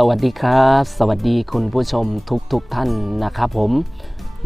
สวัสดีครับ สวัสดีคุณผู้ชมทุกทุกๆท่านนะครับผม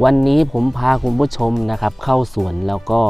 วันนี้ผมพาคุณผู้ชมนะครับเข้าสวนแล้วก็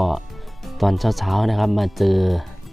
ตอนเช้าๆนะครับมาเจอ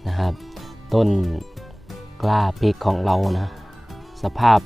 นะครับ ต้นกล้าพริกของเรานะ สภาพ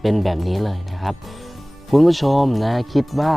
เป็นแบบนี้เลยนะครับ คุณผู้ชมนะคิดว่า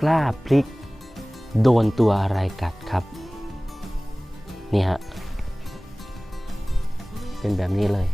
กล้าพริกโดนตัวอะไรกัดครับนี่ฮะเป็นแบบนี้เลย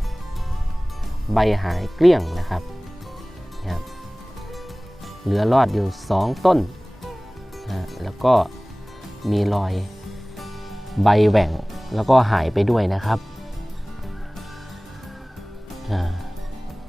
ใบหายเกลี้ยงนะครับนะครับ เหลือรอดอยู่ 2 ต้นนะแล้วก็มีรอยใบแหว่งแล้วก็หายไปด้วยนะครับ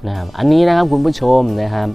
นะครับ อันนี้นะครับคุณผู้ชมนะครับ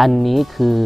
อันนี้คือ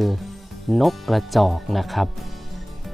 นกกระจอกนะครับ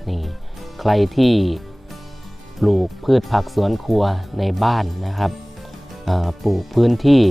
นี่ใครที่ปลูกพืชผักสวนครัวในบ้านนะครับปลูกพื้นที่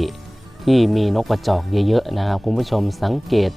ที่มีนกกระจอกเยอะๆนะครับคุณผู้ชมสังเกต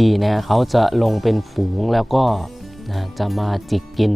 ดีๆนะเขาจะลงเป็นฝูงแล้วก็นะจะมาจิกกิน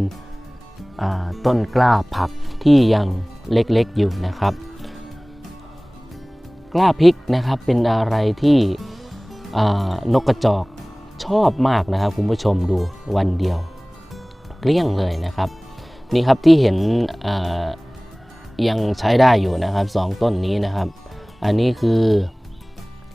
ต้นกล้าผักที่ยังเล็กๆอยู่นะครับ กล้าพริกนะครับเป็นอะไรที่นกกระจอกชอบมากนะครับคุณผู้ชมดูวันเดียว เกลี้ยงเลยนะครับ นี่ครับที่เห็นยังใช้ได้อยู่นะครับสองต้นนี้นะครับ อันนี้คือ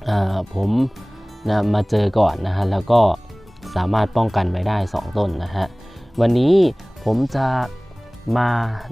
อผมนะมาเจอก่อนนะฮะแล้วก็สามารถป้องกันไว้ได้ 2 ต้นนะฮะวันนี้ผมจะมา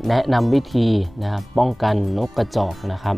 แนะนำวิธีนะครับป้องกันนกกระจอกนะครับ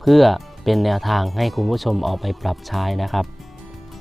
เพื่อเป็นแนวทางให้คุณผู้ชมเอาไปปรับใช้นะครับ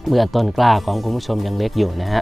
เมื่อต้นกล้าของคุณผู้ชมยังเล็กอยู่นะฮะ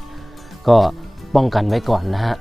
ก็ป้องกันไว้ก่อนนะฮะ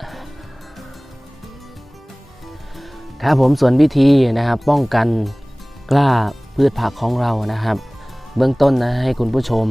ครับผมส่วนวิธีนะครับป้องกันกล้า พืชผักของเรานะครับ เบื้องต้นนะให้คุณผู้ชม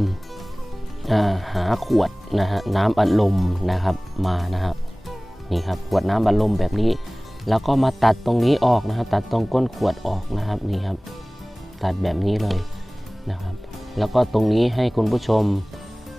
าหาขวดนะฮะน้ำอัดลมนะครับมานะครับนี่ครับขวดน้ำอัดลมแบบนี้ แล้วก็มาตัดตรงนี้ออกนะครับ ตัดตรงก้นขวดออกนะครับนี่ครับ ตัดแบบนี้เลยนะครับ แล้วก็ตรงนี้ให้คุณผู้ชม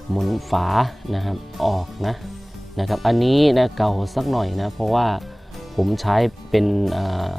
หมุนฝานะครับออกนะนะครับ อันนี้นะเก่าสักหน่อยนะ เพราะว่าผมใช้เป็นอ่า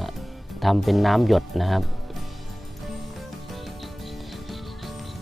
ทำเป็นน้ำหยดนะครับ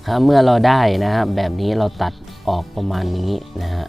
ครับเมื่อเราได้นะฮะแบบนี้เราตัดออกประมาณนี้นะฮะ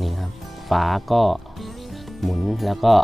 นี่ครับฝาก็หมุนแล้วก็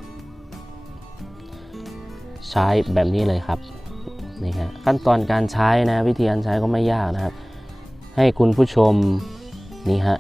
ใช้แบบนี้เลยครับนี่ฮะขั้นตอนการใช้นะวิธีการใช้ก็ไม่ยากนะครับ ให้คุณผู้ชมนี่ฮะ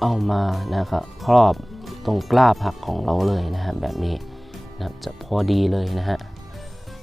เอามานะครับครอบตรงกล้าผักของเราเลยนะฮะแบบนี้นะครับจะพอดีเลยนะฮะ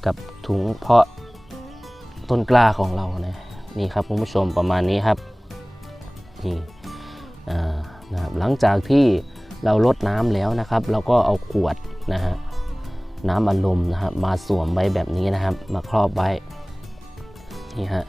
กับถุงเพาะ ต้นกล้าของเรานะนี่ครับคุณผู้ชมประมาณนี้ครับนี่นะครับหลังจากที่เราลดน้ำแล้วนะครับ เราก็เอาขวดนะฮะน้ำอัดลมนะครับมาสวมไว้แบบนี้นะครับ มาครอบไว้นี่ฮะ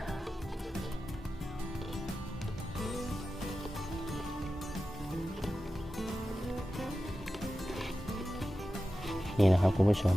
นี่นะครับคุณผู้ชม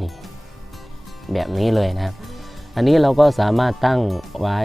นี่แบบนี้เลยนะครับ อันนี้เราก็สามารถตั้งไว้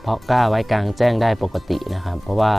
เพาะกล้าไว้กลางแจ้งได้ปกตินะครับ เพราะว่า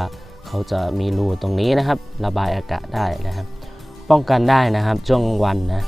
เขาจะมีรูตรงนี้นะครับ ระบายอากาศได้นะครับ ป้องกันได้นะครับช่วงวันนะ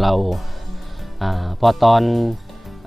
เราอาพอตอน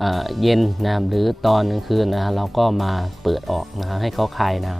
อเย็นนะครับหรือตอนกลางคืนนะเราก็มาเปิดออกนะครับให้เขาคายน้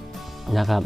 ำนะครับ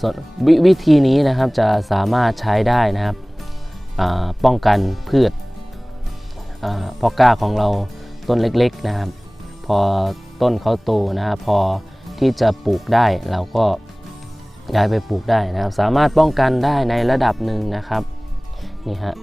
ส่วนววิธีนี้นะครับจะสามารถใช้ได้นะครับป้องกันพืช อ่าพอก้าของเราต้นเล็กๆนะครับ พอต้นเขาโตนะครับพอที่จะปลูกได้เราก็ย้ายไปปลูกได้นะครับ สามารถป้องกันได้ในระดับหนึ่งนะครับนี่ฮะ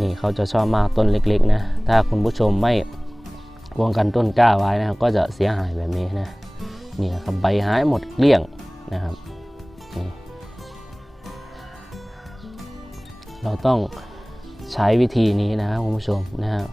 นี่เขาจะชอบมากต้นเล็กๆนะถ้าคุณผู้ชมไม่ป้องกันต้นกล้าไว้นะครับ ก็จะเสียหายแบบนี้นะนี่นะครับใบหายหมดเกลี้ยงนะครับเราต้อง ใช้วิธีนี้นะครับคุณผู้ชมนะครับ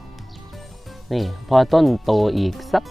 นี่พอต้นโตอีกสัก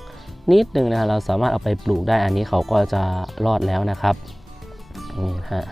นิดนึงนะเราสามารถเอาไปปลูกได้อันนี้เขาก็จะรอดแล้วนะครับนี่ฮะ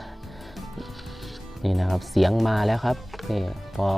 นี่นะครับเสียงมาแล้วครับนี่พอ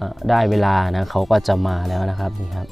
อได้เวลานะเขาก็จะมาแล้วนะครับนี่ครับ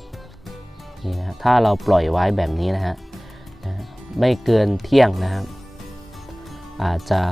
นี่นะถ้าเราปล่อยไว้แบบนี้นะฮะนะฮะไม่เกินเที่ยงนะครับ อาจจะ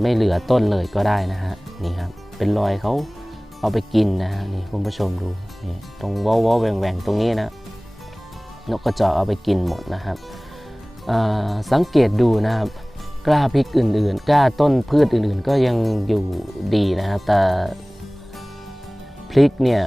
ไม่เหลือต้นเลยก็ได้นะฮะนี่ครับ เป็นรอยเขาเอาไปกินนะฮะนี่คุณผู้ชมดูนี่ตรงว้าวๆแหว่งๆตรงนี้นะนกกระจอกเอาไปกินหมดนะครับสังเกตดูนะครับกล้าพริกอื่นๆกล้าต้นพืชอื่นๆ ก็ยังอยู่ดีนะครับแต่พริกเนี่ย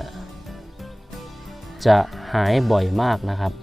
จะหายบ่อยมากนะครับ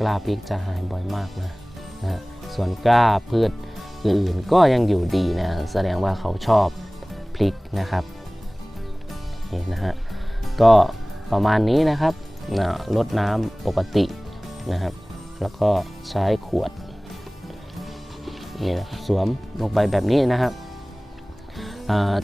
กล้าพริกจะหายบ่อยมากนะนะส่วนกล้าพืชอื่นๆ ก็ยังอยู่ดีนะแสดงว่าเขาชอบพริกนะครับ นี่นะฮะก็ประมาณนี้นะครับนะลดน้ำปกตินะครับ แล้วก็ใช้ขวดนี่นะสวมลงไปแบบนี้นะครับ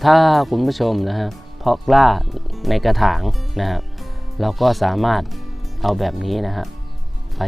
ถ้าคุณผู้ชมนะฮะเพาะกล้าในกระถางนะครับ เราก็สามารถเอาแบบนี้นะฮะไป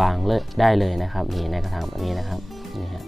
วางเลยได้เลยนะครับนี่ในกระถางแบบนี้นะครับนี่ฮะ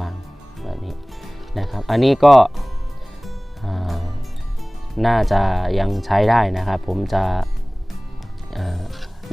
วางแบบนี้นะครับ อันนี้ก็ น่าจะยังใช้ได้นะครับ ผมจะ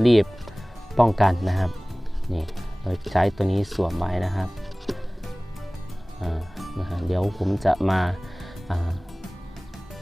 รีบป้องกันนะครับนี่โดยใช้ตัวนี้สวมไว้นะครับเดี๋ยวผมจะมา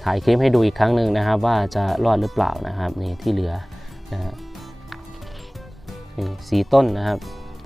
ถ่ายคลิปให้ดูอีกครั้งหนึ่งนะครับ ว่าจะรอดหรือเปล่านะครับนี่ที่เหลือนะนี่สีต้นนะครับ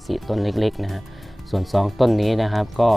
สีต้นเล็กๆนะฮะส่วน 2 ต้นนี้นะครับก็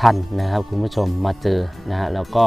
ทันนะครับคุณผู้ชมมาเจอนะฮะแล้วก็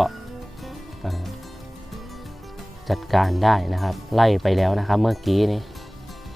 จัดการได้นะครับ ไล่ไปแล้วนะครับ เมื่อกี้นี้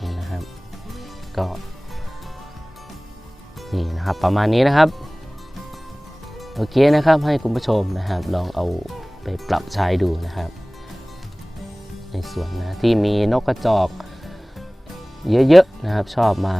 นี่นะครับ ก็นี่นะครับประมาณนี้นะครับโอเคนะครับให้คุณผู้ชมนะครับ ลองเอาไปปรับใช้ดูนะครับ ในส่วนนะที่มีนกกระจอกเยอะๆนะครับ ชอบมา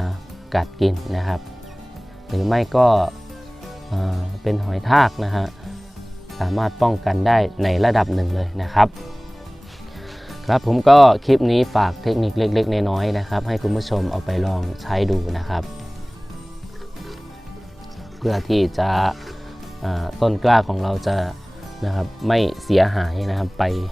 กัดกินนะครับ หรือไม่ก็เอ่อเป็นหอยทากนะฮะสามารถป้องกันได้ในระดับหนึ่งเลยนะครับ ครับผมก็คลิปนี้ฝากเทคนิคเล็กๆน้อยๆนะครับ ให้คุณผู้ชมเอาไปลองใช้ดูนะครับ เพื่อที่จะต้นกล้าของเราจะนะครับไม่เสียหายนะครับไป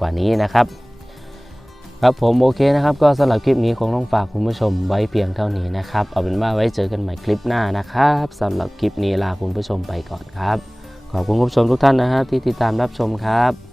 กว่านี้นะครับ ครับผมโอเคนะครับ ก็สำหรับคลิปนี้คงต้องฝากคุณผู้ชมไว้เพียงเท่านี้นะครับ เอาเป็นว่าไว้เจอกันใหม่คลิปหน้านะครับสำหรับคลิปนี้ลาคุณผู้ชมไปก่อนครับ ขอบคุณคุณผู้ชมทุกท่านนะครับที่ติดตามรับชมครับ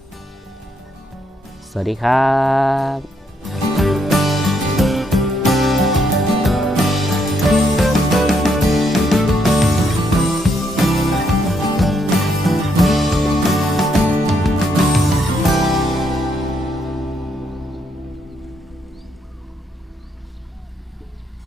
สวัสดีครับ